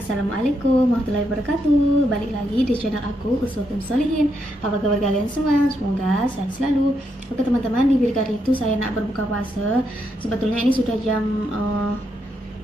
Assalamualaikum warahmatullahi wabarakatuh. Balik lagi di channel aku Uswatun Solihin. Apa kabar kalian semua? Semoga sehat selalu. Oke teman-teman di kali itu saya nak berbuka puasa. Sebetulnya ini sudah jam uh,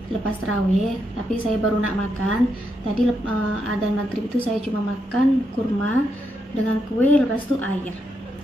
lepas terawih Tapi saya baru nak makan. Tadi uh, adan maghrib itu saya cuma makan kurma Dengan kue lepas itu air.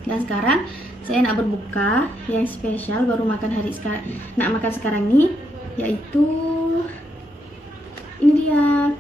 Dan sekarang saya nak berbuka Yang spesial baru makan hari sekarang Nak makan sekarang ini Yaitu ini dia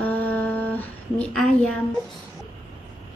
uh, mie ayam.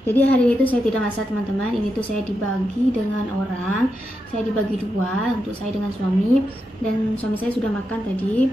Jadi hari itu saya tidak masak teman-teman. Ini tuh saya dibagi dengan orang. Saya dibagi dua untuk saya dengan suami. Dan suami saya sudah makan tadi.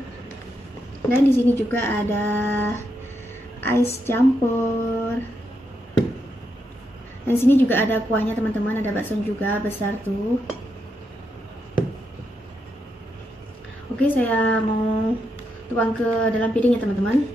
Dan di sini juga ada ais campur. Dan sini juga ada kuahnya teman-teman. Ada bakso juga besar tuh. Oke saya mau tuang ke dalam piring ya teman-teman.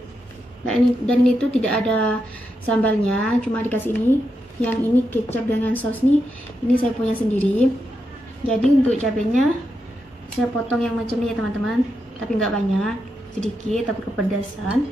Dan ini dan ini tuh tidak ada sambalnya cuma dikasih ini. Yang ini kecap dengan saus nih. Ini saya punya sendiri. Jadi untuk cabenya saya potong yang macam ini ya teman-teman. Tapi nggak banyak sedikit tapi kepedasan.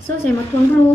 So saya mau tuang dulu.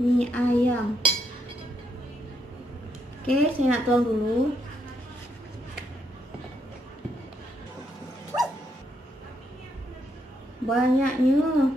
Mie ayam. Oke saya nak tuang dulu banyaknya.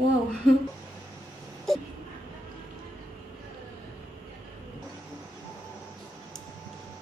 Wow.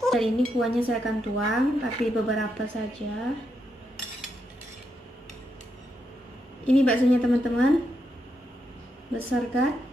Kali ini kuahnya saya akan tuang tapi beberapa saja. Ini baksonya teman-teman. Besar kan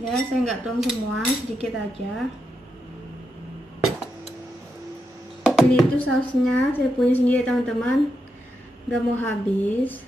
ya saya nggak tuang semua sedikit aja. Ini itu sausnya saya punya sendiri teman-teman. Udah mau habis.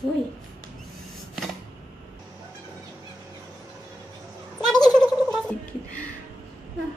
Wih. Sedikit. Nah.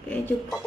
Oke, cukup.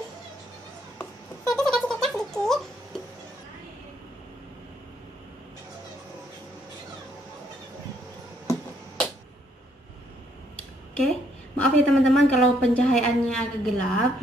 Oke, maaf ya teman-teman kalau pencahayaannya agak gelap.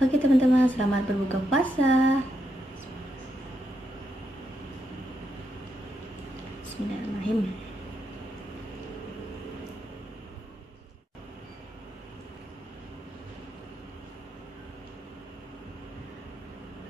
Oke teman-teman, selamat berbuka puasa. Bismillahirrahmanirrahim.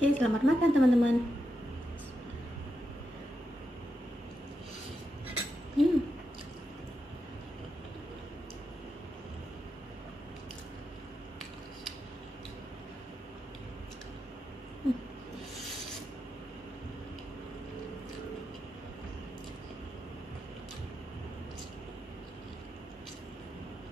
Oke, selamat makan teman-teman. Hmm.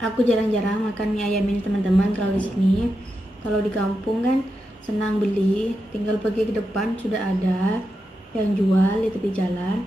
Aku jarang-jarang makan mie ayam ini teman-teman kalau di sini. Kalau di kampung kan senang beli, tinggal pergi ke depan sudah ada yang jual di tepi jalan.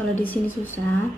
Kalau di sini susah.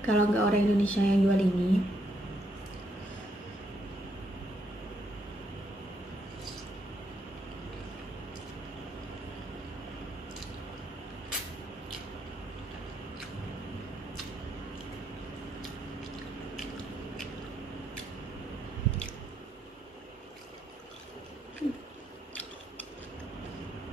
Kalau nggak orang Indonesia yang jual ini,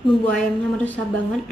bumbu ayamnya meresap banget.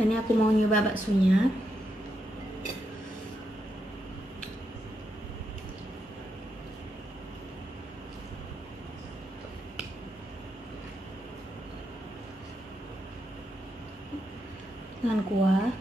Dan ini aku mau nyoba baksonya. Dengan kuah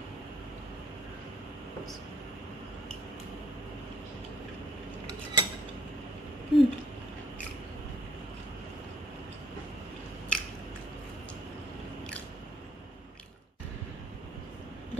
hmm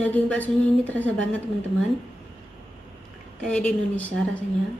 daging baksonya ini terasa banget teman-teman. Kayak di Indonesia rasanya.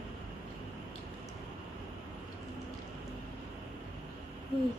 Hmm.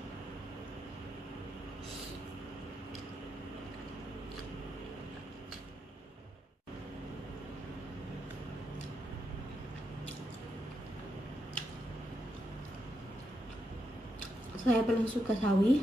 saya paling suka sawi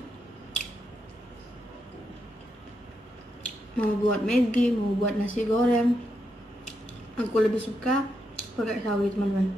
mau buat Maggi, mau buat nasi goreng. Aku lebih suka pakai sawi teman-teman.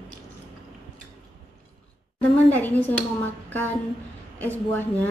Teman dari ini saya mau makan es buahnya.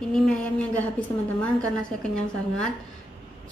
Ini mie ayamnya gak habis teman-teman karena saya kenyang sangat.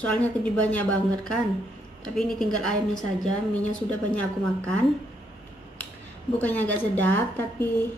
Soalnya tadi banyak banget kan? Tapi ini tinggal ayamnya saja. Mie nya sudah banyak aku makan. Bukannya agak sedap tapi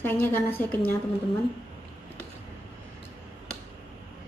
sayangnya karena saya kenyang teman-teman.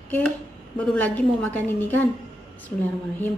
Oke baru lagi mau makan ini kan? Bismillahirrahmanirrahim.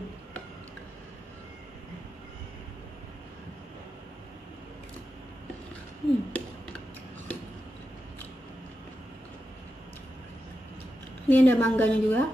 Hmm. ini ada mangganya juga.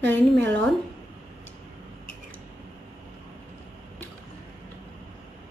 Dan ini melon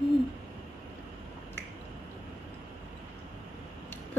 hmm.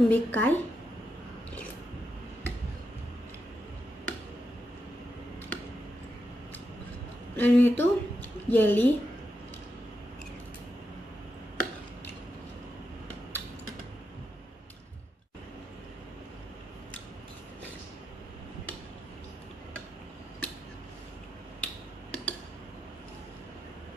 Tembikai dan itu jelly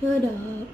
Sedap.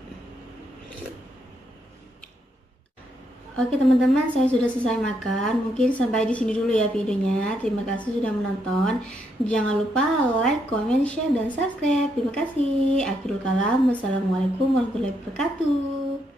Oke teman-teman, saya sudah selesai makan. Mungkin sampai di sini dulu ya videonya. Terima kasih sudah menonton. Jangan lupa like, comment, share, dan subscribe. Terima kasih. Akhirul kalam. Wassalamualaikum warahmatullahi wabarakatuh.